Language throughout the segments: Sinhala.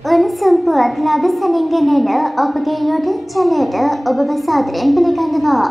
සුම්පුවත් ලද සැනින්ගෙන එන ඔබගේ YouTube චැනලයට ඔබව සාදරයෙන් පිළිගන්නවා.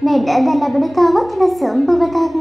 මෙන්න දැන් ලැබෙන තවත් උණුසුම් පුවතක්.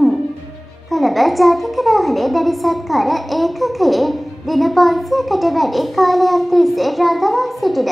කොළඹ ජාතික රෝහලේ දැඩි සත්කාර ඒකකයේ දින 500කට වැඩි කාලයක් තිස්සේ රඳවා සිටින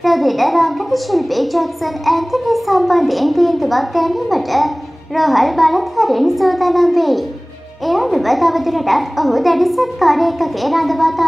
ප්‍රවීණ රංගන ශිල්පී ජැක්සන් ඇන්තනි සම්බන්ධයෙන් තීන්දුවක් ගැනීමට රෝහල් බලධාරීන් සූදානම් වෙයි. එය අනුව තවදුරටත් ඔහු දැඩි සත්කාර ඒකකයේ රඳවා තබන්නේද ඔහුගේ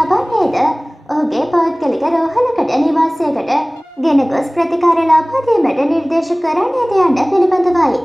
පෞද්ගලික රෝහලකට නිවාසයකට ගෙන ගොස් ප්‍රතිකාර ලාබාදීමට නිර්දේශ කරන්නේද යන්න පිළිබඳවයි.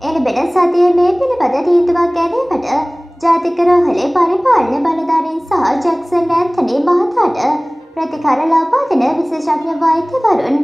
එළබෙන සතිය මේ පිළිබඳ තීන්දුවක් ගැනීමට ජාතික රෝහලේ පරිපාලන බලධාරීන් සහ ජැක්සන් ඇන්තනි මහතාට ප්‍රතිකාර ලබා දෙන විශේෂඥ වෛද්‍යවරුන්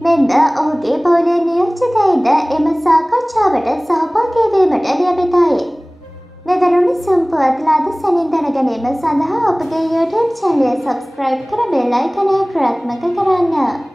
මෙන්ද ඔහුගේ පවුලේ නියෝජිතයින්ද එම සාකච්ඡාවට සහභාගී වීමට නියමිතයි. මෙවැරුණි සම්පුවත් ලාද සැනින් දැනගැනීම සඳහා අපගේ YouTube චැනලය සබස්ක්‍රයිබ් කර බෙල් අයිකනය ක්‍රියාත්මක කරන්න.